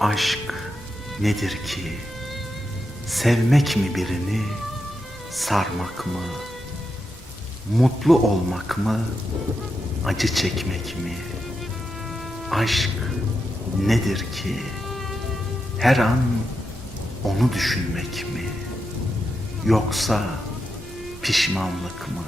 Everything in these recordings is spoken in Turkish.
Aşk nedir ki? Sevmek mi birini, sarmak mı? Mutlu olmak mı, acı çekmek mi? Aşk nedir ki? Her an onu düşünmek mi? Yoksa pişmanlık mı?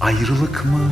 Ayrılık mı,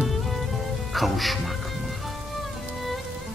kavuşmak mı?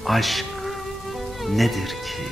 Aşk nedir ki?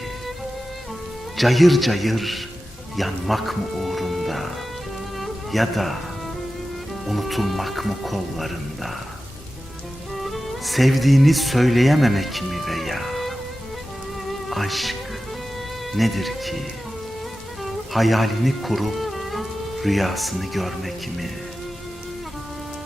Cayır cayır yanmak mı uğrunda ya da unutulmak mı kollarında? Sevdiğini söyleyememek mi veya aşk nedir ki? Hayalini kurup rüyasını görmek mi?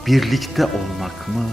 Birlikte olmak mı,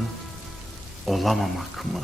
olamamak mı?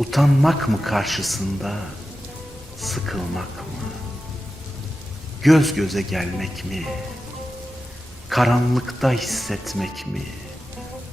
Utanmak mı karşısında, sıkılmak mı? Göz göze gelmek mi? Karanlıkta hissetmek mi?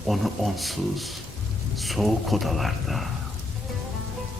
Onu onsuz, soğuk odalarda.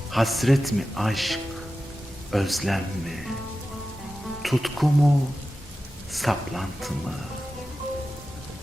Hasret mi aşk, özlem mi? Tutku mu, saplantı mı?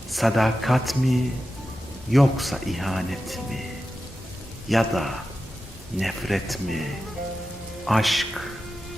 Sadakat mi, yoksa ihanet mi? Ya da nefret mi? Aşk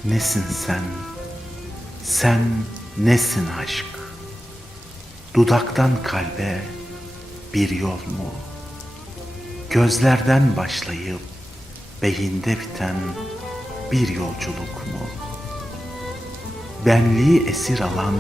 nesin sen? Sen nesin aşk? Dudaktan kalbe bir yol mu? Gözlerden başlayıp beyinde biten bir yolculuk mu? Benliği esir alan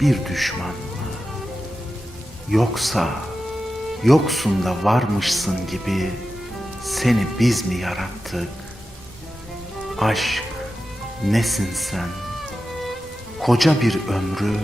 bir düşman mı? Yoksa yoksun da varmışsın gibi seni biz mi yarattık? Aşk nesin sen? Koca bir ömrü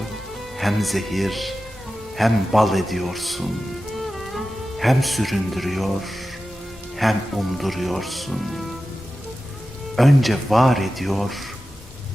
hem zehir hem bal ediyorsun. Hem süründürüyor hem umduruyorsun. Önce var ediyor,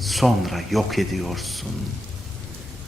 sonra yok ediyorsun.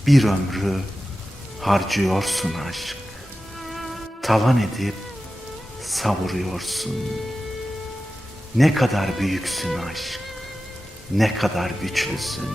Bir ömrü harcıyorsun aşk. Talan edip savuruyorsun. Ne kadar büyüksün aşk. Ne kadar güçlüsün.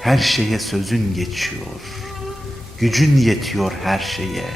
Her şeye sözün geçiyor. Gücün yetiyor her şeye.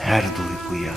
Her duyguya.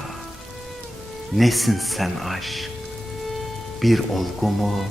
Nesin sen aşk? Bir olgu mu?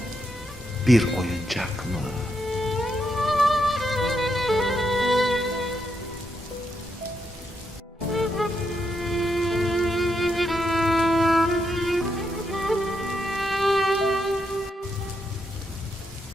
Bir oyuncak mı?